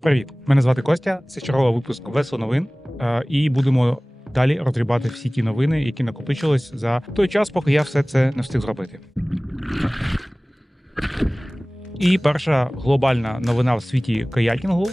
Привіт, мене звати Костя. Це черговий випуск Весело новин. Е, І будемо далі розгрібати всі ті новини, які накопичились за той час, поки я все це не встиг зробити. І перша глобальна новина в світі каякінгу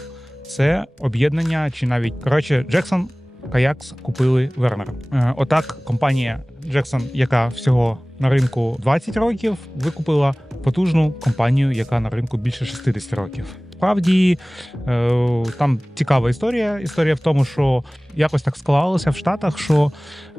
це об'єднання чи навіть коротше Джексон Каякс купили Вернер. Е, Отак, компанія Джексон, яка всього на ринку 20 років, викупила потужну компанію, яка на ринку більше 60 років. Справді е, там цікава історія. Історія в тому, що якось так склалося в Штатах, що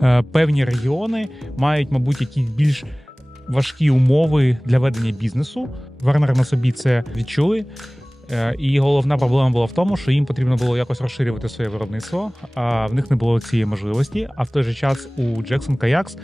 е, певні регіони мають, мабуть, якісь більш важкі умови для ведення бізнесу. Вернер на собі це відчули. Е, І головна проблема була в тому, що їм потрібно було якось розширювати своє виробництво, а в них не було цієї можливості. А в той же час у Kayaks е,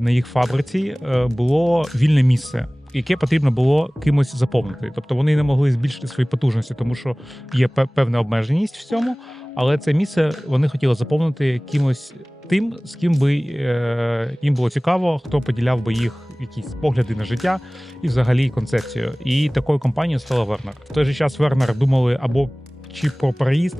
на їх фабриці було вільне місце, яке потрібно було кимось заповнити. Тобто вони не могли збільшити свої потужності, тому що є певна обмеженість в цьому. Але це місце вони хотіли заповнити кимось тим, з ким би е, їм було цікаво, хто поділяв би їх якісь погляди на життя і взагалі концепцію. І такою компанією стала Вернер. В той же час Вернер думали або чи про переїзд,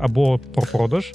або про продаж.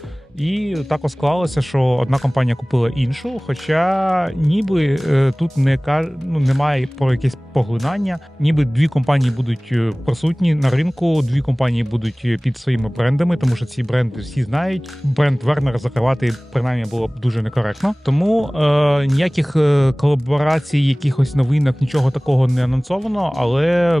І так склалося, що одна компанія купила іншу. Хоча ніби е, тут не ну, немає про якесь поглинання, ніби дві компанії будуть е, присутні на ринку, дві компанії будуть е, під своїми брендами, тому що ці бренди всі знають. Бренд Вернер закривати принаймні було б дуже некоректно. Тому е, ніяких колаборацій, якихось новинок, нічого такого не анонсовано. Але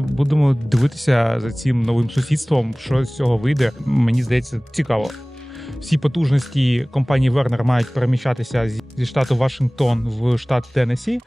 будемо дивитися за цим новим сусідством, що з цього вийде. Мені здається, цікаво. Всі потужності компанії Вернер мають переміщатися зі штату Вашингтон в штат Теннесі,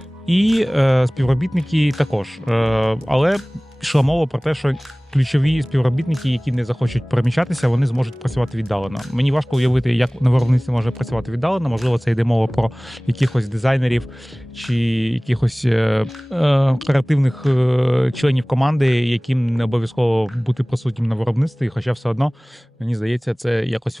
і е, співробітники також. Е, але йшла мова про те, що ключові співробітники, які не захочуть переміщатися, вони зможуть працювати віддалено. Мені важко уявити, як на виробництві може працювати віддалено. Можливо, це йде мова про якихось дизайнерів чи якихось е, е, креативних е, членів команди, яким не обов'язково бути присутнім на виробництві, хоча все одно мені здається, це якось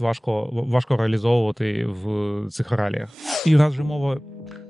важко важко реалізовувати в цих реаліях. І раз же мова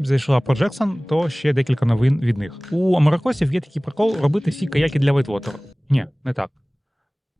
зайшла про Джексон, то ще декілька новин від них. У америкосів є такий прикол робити всі каяки для вейтвотеру. Ні, не так.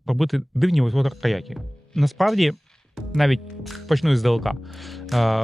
Робити дивні вейтвотер каяки. Насправді. Навіть почну здалека.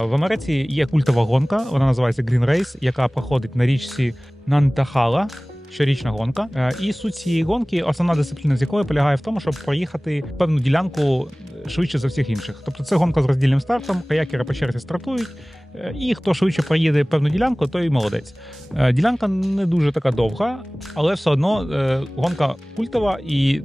В Америці є культова гонка, вона називається Green Race, яка проходить на річці Нантахала, щорічна гонка. Е, І суть цієї гонки, основна дисципліна з якої полягає в тому, щоб проїхати певну ділянку швидше за всіх інших. Тобто це гонка з роздільним стартом, каякери по черзі стартують, е, і хто швидше проїде певну ділянку, той молодець. Е, Ділянка не дуже така довга, але все одно е, гонка культова і.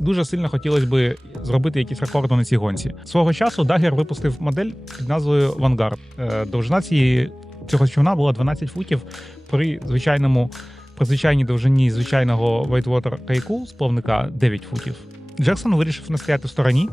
Дуже сильно хотілося би зробити якісь рекорди на цій гонці. Свого часу Дагер випустив модель під назвою. Е, Довжина цієї цього човна була 12 футів при звичайному при звичайній довжині звичайного Whitewater каяку з плавника 9 футів. Джексон вирішив не стояти в стороні,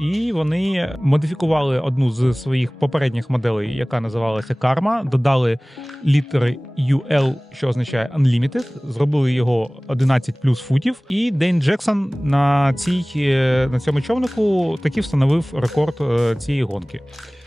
і вони модифікували одну з своїх попередніх моделей, яка називалася Karma, додали літери UL, що означає Unlimited, зробили його 11 плюс футів. І Дейн Джексон на цій е, на цьому човнику таки встановив рекорд е, цієї гонки.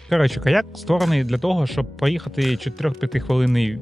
Коротше, каяк створений для того, щоб проїхати 4-5 хвилинний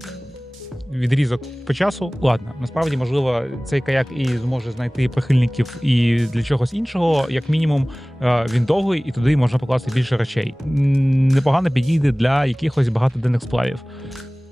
відрізок по часу. Ладно, насправді, можливо, цей каяк і зможе знайти прихильників і для чогось іншого. Як мінімум, е, він довгий, і туди можна покласти більше речей. Непогано підійде для якихось багатоденних сплавів.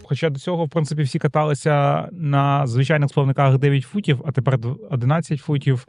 Хоча до цього, в принципі, всі каталися на звичайних сплавниках 9 футів, а тепер 11 футів.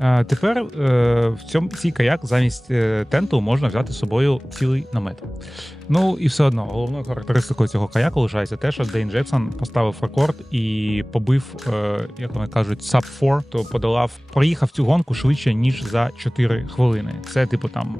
Е, Тепер е, в цьому цій каяк замість е, тенту можна взяти з собою цілий намет. Ну і все одно головною характеристикою цього каяку лишається те, що Дейн Джексон поставив рекорд і побив, як вони кажуть, sub 4, то подолав, проїхав цю гонку швидше ніж за 4 хвилини. Це типу там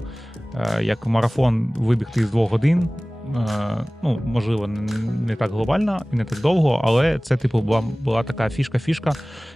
як марафон вибігти з 2 годин. Е, Ну, можливо, не- так глобально і не так довго, але це, типу, була, була така фішка-фішка,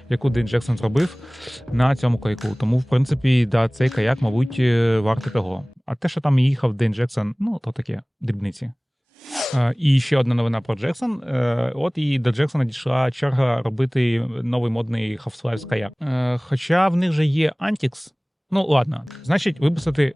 яку Дейн Джексон зробив на цьому каяку. Тому, в принципі, да, цей каяк, мабуть, е, вартий того. А те, що там їхав Дейн Джексон, ну, то таке, дрібниці. Е, І ще одна новина про Джексон. От і до Джексона дійшла черга робити новий модний Half-Life каяк. Хоча в них же є Antix. Ну, ладно, значить, виписати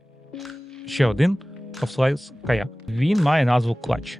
ще один Half-Life каяк. Він має назву Clutch.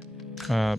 Е,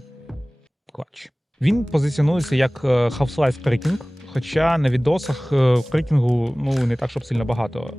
Clutch. Він позиціонується як е, Half-Life Крикінг, хоча на відосах е, крикінгу ну, не так, щоб сильно багато.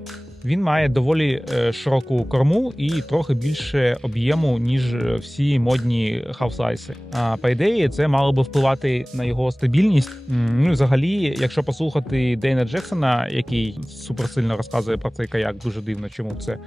Він має доволі е, широку корму і трохи більше об'єму, ніж е, всі модні хавсайси. А по ідеї, це мало би впливати на його стабільність. Ну взагалі, якщо послухати Дейна Джексона, який суперсильно розказує про цей каяк, дуже дивно, чому це.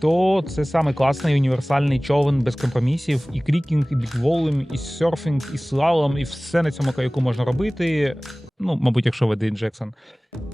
То це саме класний універсальний човен без компромісів, і крікінг, і бікволим, і серфінг, і слалом, і все на цьому каяку можна робити. Ну, мабуть, якщо ви Дейн Джексон.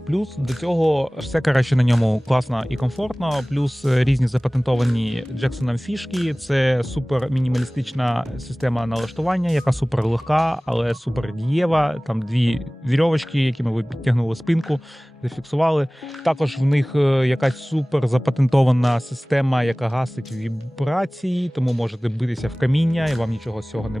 Плюс до цього все краще на ньому класно і комфортно. Плюс е, різні запатентовані Джексоном фішки. Це супер мінімалістична система налаштування, яка супер легка, але супер дієва. Там дві вірьовочки, якими ви підтягнули спинку, зафіксували. Також в них е, якась супер запатентована система, яка гасить вібрації, тому можете битися в каміння, і вам нічого з цього не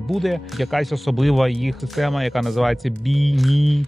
буде. Якась особлива їх система, яка називається Біні.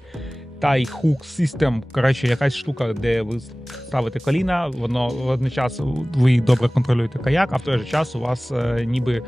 Тай Hook System, коротше, якась штука, де ви ставите коліна, воно водночас ви добре контролюєте каяк, а в той же час у вас е, ніби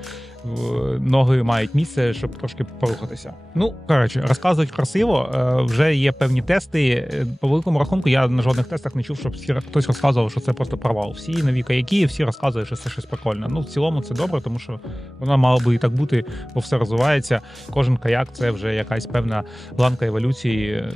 ноги мають місце, щоб трошки порухатися. Ну коротше, розказують красиво. е, вже є певні тести. Е, По великому рахунку, я на жодних тестах не чув, щоб хтось розказував, що це просто провал. Всі нові каяки, всі розказують, що це щось прикольне. Ну в цілому це добре, тому що воно мало би і так бути, бо все розвивається. Кожен каяк це вже якась певна ланка еволюції е,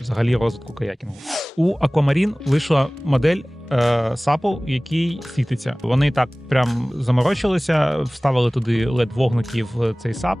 взагалі розвитку каякінгу. У Aquamarine вийшла модель е, сапу, який світиться. Вони так прям заморочилися, вставили туди led вогники в цей сап.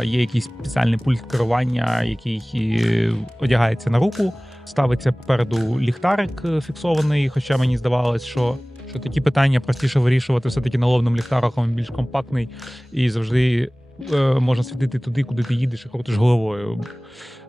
Е, є якийсь спеціальний пульт керування, який е, одягається на руку. Ставиться попереду ліхтарик е, фіксований, хоча мені здавалось, що. Що такі питання простіше вирішувати все-таки наловним ліхтариком, він більш компактний і завжди е, можна світити туди, куди ти їдеш і крутиш головою.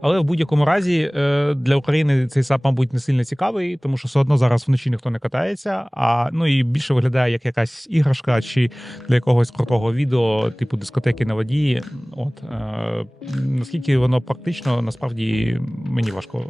Але в будь-якому разі е, для України цей САП, мабуть, не сильно цікавий, тому що все одно зараз вночі ніхто не катається. А ну і більше виглядає як якась іграшка чи для якогось крутого відео, типу дискотеки на воді. От е, наскільки воно практично, насправді мені важко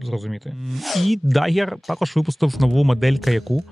зрозуміти. І Dagger також випустив нову модель каяку.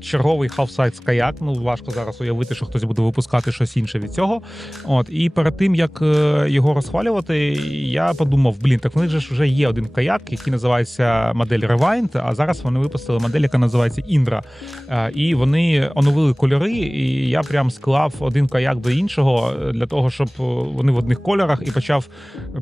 Черговий half-size каяк. Ну важко зараз уявити, що хтось буде випускати щось інше від цього. От і перед тим як е, його розхвалювати, я подумав: блін, так в них же ж вже є один каяк, який називається модель Rewind, А зараз вони випустили модель, яка називається Indra. Е, І вони оновили кольори. І я прям склав один каяк до іншого е, для того, щоб е, вони в одних кольорах і почав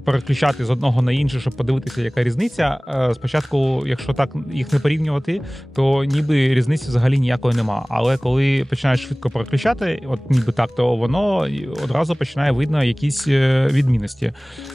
переключати з одного на інший, щоб подивитися, яка різниця. Спочатку, якщо так їх не порівнювати, то ніби різниці взагалі ніякої нема. Але коли починаєш швидко переключати, от ніби так, то воно одразу починає видно якісь відмінності.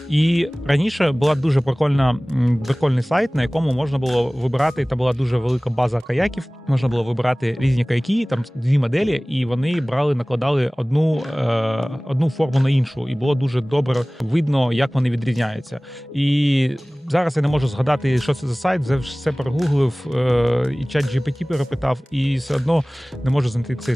І раніше була дуже прикольна прикольний сайт, на якому можна було вибирати. Та була дуже велика база каяків. Можна було вибирати різні каяки, там дві моделі, і вони брали, накладали одну, е, одну форму на іншу, і було дуже добре видно, як вони відрізняються. І зараз я не можу згадати, що це за сайт. Вже все перегуглив е, і чат GPT перепитав, і все одно не можу знайти цей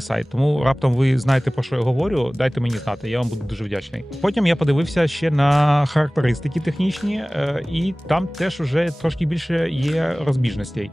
сайт. Тому раптом ви знаєте про що я говорю. Дайте мені знати, я вам буду дуже вдячний. Потім я подивився ще на характеристики технічні, е, і там теж вже трошки більше є розбіжностей.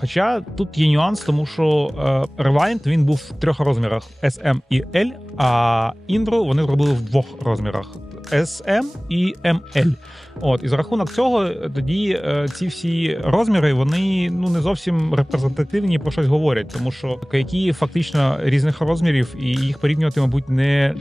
Хоча тут є нюанс, тому що е, Rewind він був в трьох розмірах: SM і L, а Indro вони зробили в двох розмірах: SM і ML. От і за рахунок цього тоді е, ці всі розміри вони ну не зовсім репрезентативні про щось говорять, тому що каяки фактично різних розмірів, і їх порівнювати, мабуть, не.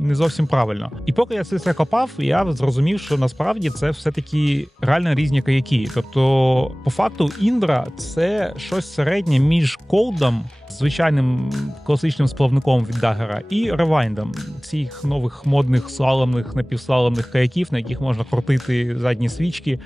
Не зовсім правильно, і поки я це все копав, я зрозумів, що насправді це все таки реально різні каяки. Тобто, по факту, Індра це щось середнє між колдом, звичайним класичним сплавником від Дагера, і ревайндом цих нових модних слаломних напівслаломних каяків, на яких можна крутити задні свічки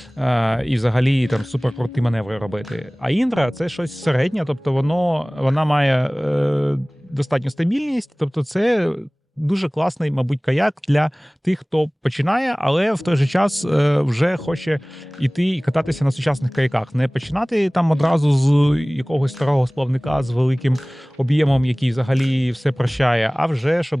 е, і взагалі там суперкруті маневри робити. А Індра це щось середнє, тобто воно вона має е, достатню стабільність, тобто це. Дуже класний, мабуть, каяк для тих, хто починає, але в той же час е, вже хоче йти і кататися на сучасних каяках. Не починати там одразу з якогось старого сплавника з великим об'ємом, який взагалі все прощає, а вже щоб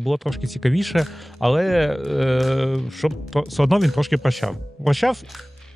було трошки цікавіше, але е, щоб то- все одно він трошки прощав. Прощав.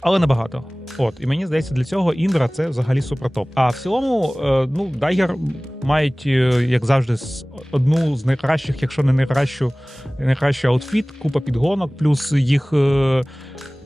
Але небагато. От, і мені здається, для цього Індра це взагалі супертоп. А в цілому, е, ну, Дайгер мають, е, як завжди, одну з найкращих, якщо не найкращу, найкращий аутфіт, купа підгонок, плюс їх.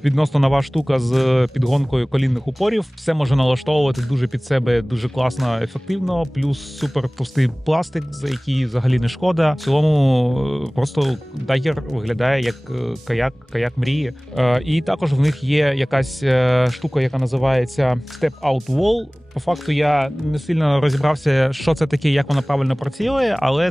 Е, відносно нова штука з підгонкою колінних упорів. Все може налаштовувати дуже під себе, дуже класно, ефективно. Плюс супер простий пластик, за який взагалі не шкода. В цілому е, просто дайгер виглядає як е, каяк, каяк мрії. Е, І також в них є якась е, штука, яка називається Step Out Wall. По факту я не сильно розібрався, що це таке, як вона правильно працює, але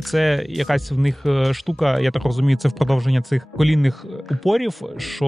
це якась в них е, штука, я так розумію, це в продовження цих колінних упорів. що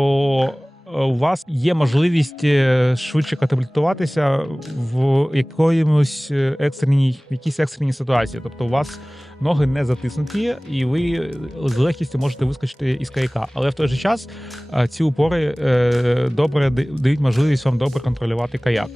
е, у вас є можливість е, швидше катапультуватися в якоїмось е, екстреній, в якійсь екстреній ситуації. Тобто у вас ноги не затиснуті, і ви з легкістю можете вискочити із каяка. Але в той же час е, ці упори е, добре дають можливість вам добре контролювати каяк.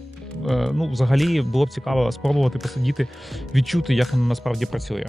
Е, Ну, взагалі було б цікаво спробувати посидіти, відчути, як воно насправді працює.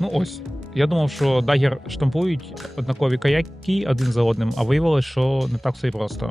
Ну ось. Я думав, що дагер штампують однакові каяки один за одним, а виявилось, що не так все і просто.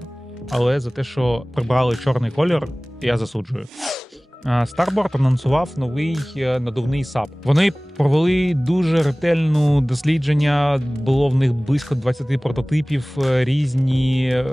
Але за те, що прибрали чорний колір, я засуджую. А, Starboard анонсував новий е, надувний САП. Вони провели дуже ретельну дослідження. Було в них близько 20 прототипів. е, Різні, е,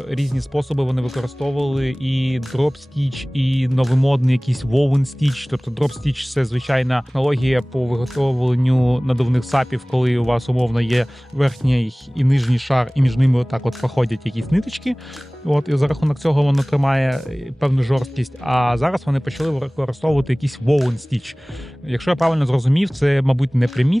різні способи вони використовували. І Stitch, і новомодний якийсь Woven Stitch. Тобто Stitch – це звичайна технологія по виготовленню надувних сапів, коли у вас умовно є верхній і нижній шар, і між ними отак от проходять якісь ниточки. От і за рахунок цього воно тримає певну жорсткість. А зараз вони почали використовувати якийсь woven stitch. Якщо я правильно зрозумів, це, мабуть, не прямі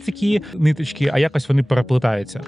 такі ниточки, а якось вони переплетаються.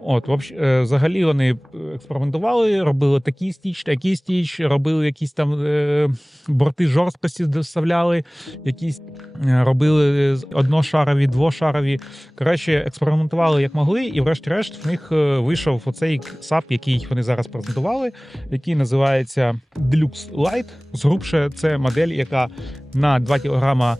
От, е, взагалі вони експериментували, робили такий стіч, такий стіч, робили якісь там е, борти жорсткості, доставляли, якісь е, робили одношарові, двошарові. Коротше, експериментували як могли, і врешті-решт в них е, вийшов оцей сап, який вони зараз презентували, який називається Deluxe Light. Згрубше, це модель, яка на 2 кг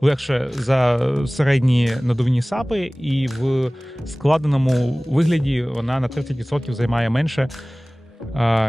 легше за середні надувні сапи, і в складеному вигляді вона на 30% займає менше.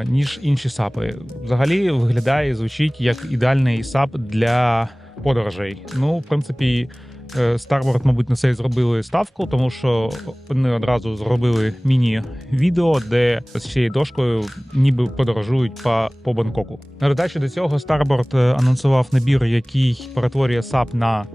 Ніж інші сапи. Взагалі виглядає і звучить як ідеальний сап для подорожей. Ну, в принципі, е, Starboard, мабуть, на це і зробили ставку, тому що вони одразу зробили міні-відео, де з цією дошкою ніби подорожують по, по Бангкоку. На додачу до цього Starboard е, анонсував набір, який перетворює сап на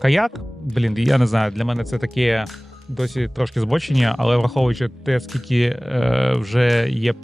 каяк. Блін, я не знаю, для мене це таке. Досі трошки збочення, але враховуючи те, скільки е, вже є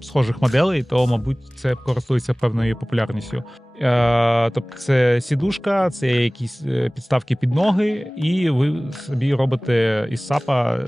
схожих моделей, то мабуть це користується певною популярністю. Е, тобто, це сідушка, це якісь е, підставки під ноги, і ви собі робите із сапа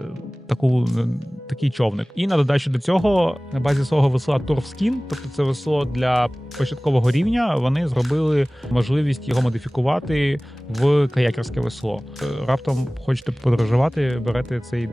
таку, е, такий човник. І на додачу до цього, на базі свого весла Turfskin, тобто це весло для початкового рівня, вони зробили можливість його модифікувати в каякерське весло. Раптом хочете подорожувати, берете цей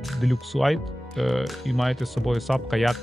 Light е, і маєте з собою сап, каяк,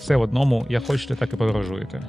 все в одному. Як хочете, так і подорожуєте.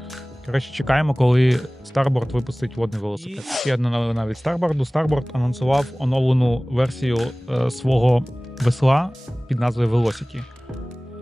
Коротше, чекаємо, коли Starboard випустить водний велосипед. Ще одна новина від Starboard. Starboard анонсував оновлену версію е, свого весла під назвою Velocity.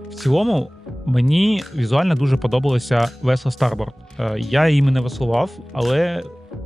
В цілому мені візуально дуже подобалося весла Starboard. Е, я їми не веслував, але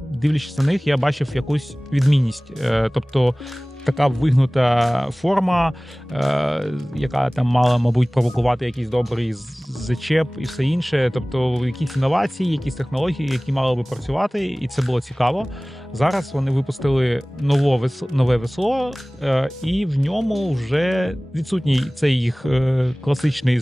дивлячись на них, я бачив якусь відмінність. Е, тобто така вигнута форма, е, яка там мала, мабуть, провокувати якийсь добрий зачеп і все інше. Тобто, якісь інновації, якісь технології, які мали би працювати, і це було цікаво. Зараз вони випустили нове весло, нове весло, е, і в ньому вже відсутній цей їх е, класичний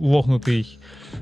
вогнутий.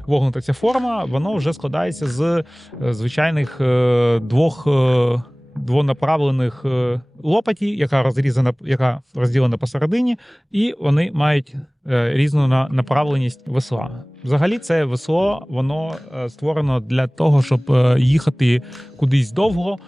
Вогнута ця форма, воно вже складається з е, звичайних е, двох е, двонаправлених е, лопаті, яка розрізана, яка розділена посередині, і вони мають різну на- направленість весла. Взагалі, це весло воно е, створено для того, щоб е, їхати кудись довго,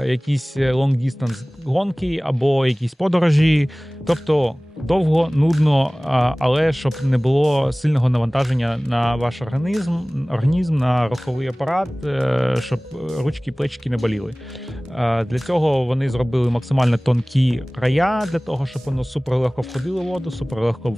е, якісь long distance гонки або якісь подорожі. Тобто довго, нудно, але щоб не було сильного навантаження на ваш організм, організм на руховий апарат, е, щоб е, ручки, плечики не боліли. Е, Для цього вони зробили максимально тонкі края, для того, щоб воно супер легко входило в воду, супер легко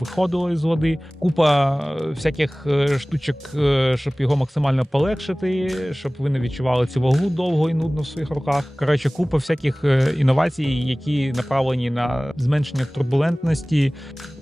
виходило із води. Купа е, всяких е, штучок, е, щоб його максимально полегшити, щоб ви не відчували цю вагу довго і нудно в своїх руках. Коротше, купа всяких інновацій, які направлені на зменшення турбулентності,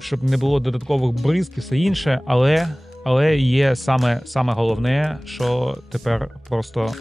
щоб не було додаткових бризк і все інше, але. Але є саме саме головне, що тепер просто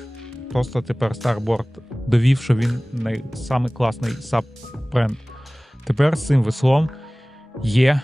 просто тепер Starboard довів, що він най, самий класний саб бренд. Тепер з цим веслом є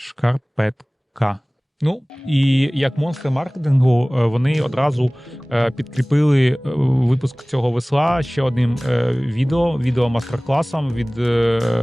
шкарпетка. Ну і як монстр маркетингу, е, вони одразу е, підкріпили е, випуск цього весла ще одним відео, відео мастер-класом від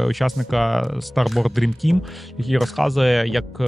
учасника Starboard Dream Team, який розказує, як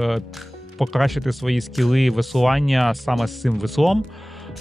покращити свої скіли веслування саме з цим веслом.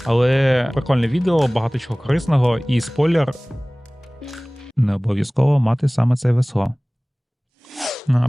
Але прикольне відео, багато чого корисного, і спойлер не обов'язково мати саме це весло.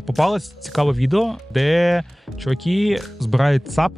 Попалось цікаве відео, де чуваки збирають САП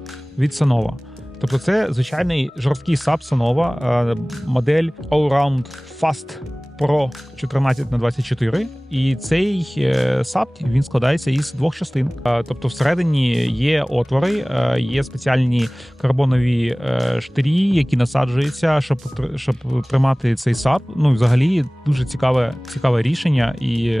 від Sanova. Тобто це звичайний жорсткий САП Sanova, модель Allround Fast Pro 14 на 24 І цей е, САП він складається із двох частин. Тобто, всередині є отвори, є спеціальні карбонові е, штирі, які насаджуються, щоб щоб тримати цей САП. Ну, взагалі, дуже цікаве, цікаве рішення і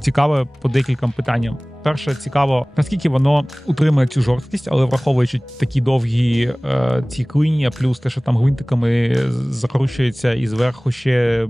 цікаве по декільком питанням. Перше, цікаво, наскільки воно утримує цю жорсткість, але враховуючи такі довгі е, ці клинія, плюс те, що там гвинтиками закручується і зверху ще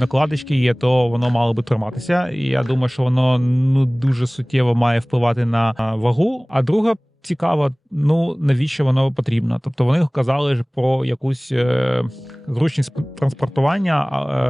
накладочки є, то воно мало би триматися. І я думаю, що воно ну дуже суттєво має впливати на вагу. А друге цікаво, ну навіщо воно потрібно? Тобто вони казали ж про якусь е, зручність транспортування.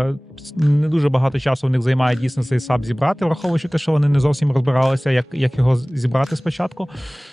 Е, не дуже багато часу в них займає дійсно цей саб зібрати, враховуючи те, що вони не зовсім розбиралися, як як його зібрати спочатку.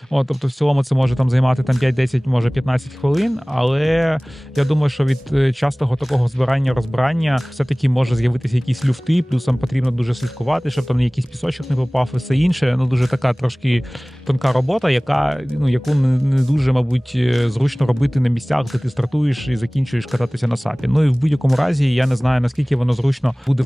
От, Тобто, в цілому це може там займати там 5-10, може 15 хвилин. Але я думаю, що від е, частого такого збирання розбирання все-таки може з'явитися якісь люфти, плюсом потрібно дуже слідкувати, щоб там якийсь пісочок не попав і все інше. Ну дуже така трошки тонка робота, яка ну яку не, не дуже, мабуть, е, зручно робити на місцях, де ти стартуєш і закінчуєш кататися на сапі. Ну і в будь-якому разі я не знаю наскільки воно зручно буде в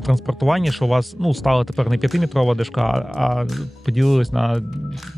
транспортуванні, що у вас ну стала тепер не п'ятиметрова дешка, а поділилась на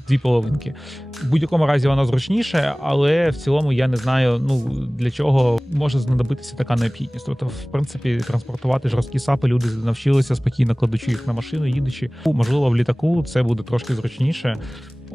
дві половинки. В будь-якому разі воно зручніше, але в цілому я не знаю, ну для чого може знадобитися така необхідність. Тобто, в принципі, транспортувати жорсткі сапи люди навчилися спокійно кладучи їх на машину, їдучи. Можливо, в літаку це буде трошки зручніше.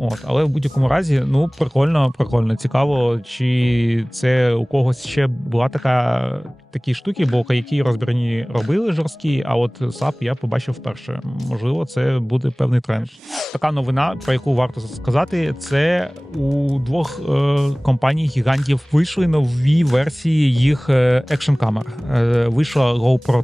От, але в будь-якому разі, ну прикольно, прикольно, цікаво, чи це у когось ще була така такі штуки, бо каяки розбірні робили жорсткі. А от САП я побачив вперше. Можливо, це буде певний тренд. Така новина, про яку варто сказати, це у двох е, компаній гігантів вийшли нові версії їх екшн камер. Е, вийшла GoPro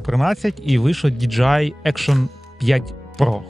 13 і вийшла DJI Action 5 Pro.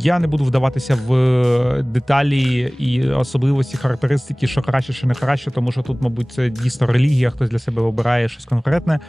Я не буду вдаватися в е, деталі і особливості характеристики, що краще, що не краще, тому що тут, мабуть, це дійсно релігія, хтось для себе вибирає щось конкретне.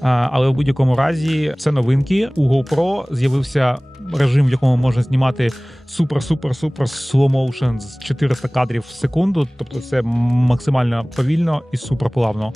Але в будь-якому разі це новинки. У GoPro з'явився режим, в якому можна знімати супер-супер-супер slow motion з 400 кадрів в секунду, тобто це максимально повільно і суперплавно.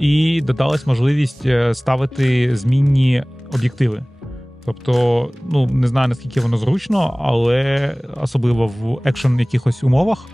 І додалась можливість е, ставити змінні об'єктиви. Тобто, ну не знаю наскільки воно зручно, але особливо в екшен якихось умовах,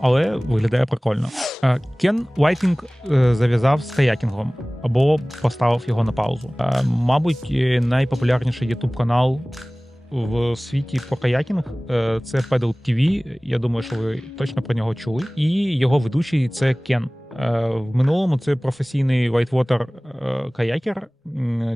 але виглядає прикольно. Е, Кен Вайтінг е, зав'язав з каякінгом або поставив його на паузу. Е, мабуть, найпопулярніший ютуб канал в світі про каякінг це Pedal TV. Я думаю, що ви точно про нього чули. І його ведучий це Кен. Е, в минулому це професійний е, каякер,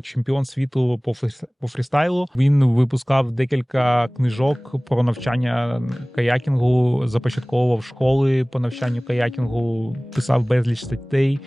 чемпіон світу по фрістайлу. Він випускав декілька книжок про навчання каякінгу, започатковував школи по навчанню каякінгу, писав безліч статей.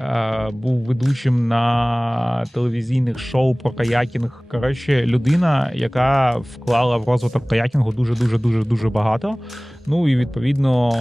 Е, був ведучим на телевізійних шоу про каякінг. Коротше, людина, яка вклала в розвиток каякінгу дуже дуже дуже дуже багато. Ну і відповідно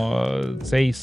цей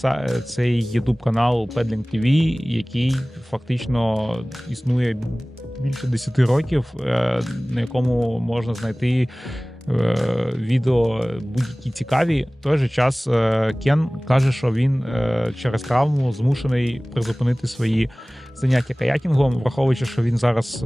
цей youtube канал Peddling TV, який фактично існує більше 10 років, е, на якому можна знайти. Е, відео будь-які цікаві. В той же час е, Кен каже, що він через травму змушений призупинити свої заняття каякінгом, враховуючи, що він зараз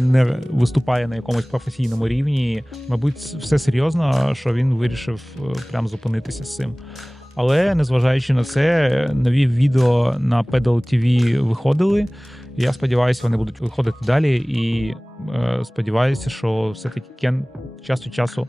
не виступає на якомусь професійному рівні. Мабуть, все серйозно, що він вирішив прям зупинитися з цим. Але незважаючи на це, нові відео на Pedal TV виходили. Я сподіваюся, вони будуть виходити далі, і е, сподіваюся, що все-таки Кен час від часу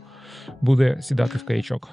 буде сідати в каячок.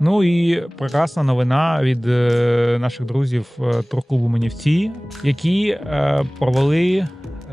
Ну і прекрасна новина від е, наших друзів е, турклубу Манівці, які е, провели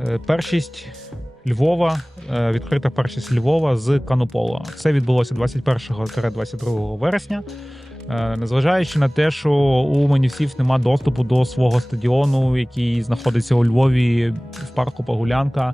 е, першість Львова, е, відкрита першість Львова з канополо. Це відбулося 21-22 вересня. Е, Незважаючи на те, що у манівців нема доступу до свого стадіону, який знаходиться у Львові в парку Погулянка,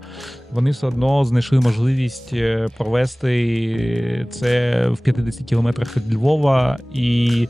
вони все одно знайшли можливість е, провести це в 50 кілометрах від Львова і.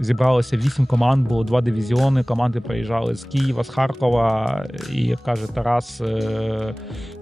Зібралося вісім команд, було два дивізіони. Команди приїжджали з Києва, з Харкова. І як каже Тарас, е,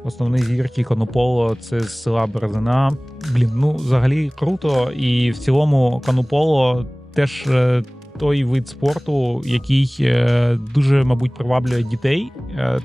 основний зірки Конополо це з села Березина. Блін, ну взагалі круто. І в цілому Конополо теж е, той вид спорту, який е, дуже, мабуть, приваблює дітей,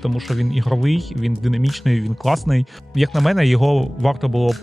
тому що він ігровий, він динамічний, він класний. Як на мене, його варто було б.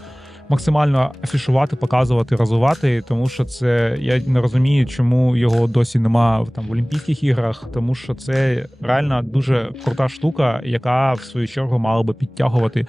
Максимально афішувати, показувати, розвивати, тому що це я не розумію, чому його досі нема там в Олімпійських іграх, тому що це реально дуже крута штука, яка в свою чергу мала би підтягувати,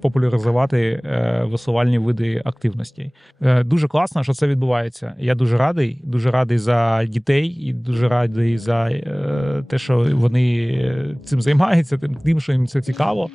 популяризувати е, висувальні види активностей. Е, дуже класно, що це відбувається. Я дуже радий, дуже радий за дітей і дуже радий за е, те, що вони цим займаються, тим, тим, що їм це цікаво.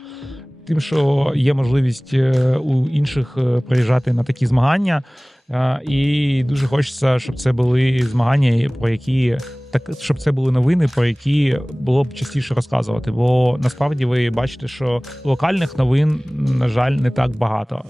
Тим, що є можливість е, у інших е, приїжджати на такі змагання, Е, і дуже хочеться, щоб це були змагання, про які так, щоб це були новини, про які було б частіше розказувати. Бо насправді ви бачите, що локальних новин, на жаль, не так багато.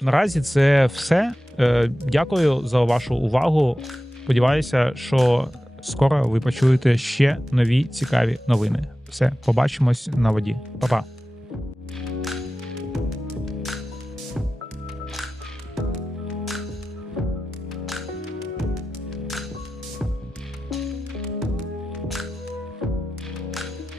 Наразі це все. Дякую за вашу увагу. Сподіваюся, що скоро ви почуєте ще нові цікаві новини. Все, побачимось на воді. Па-па.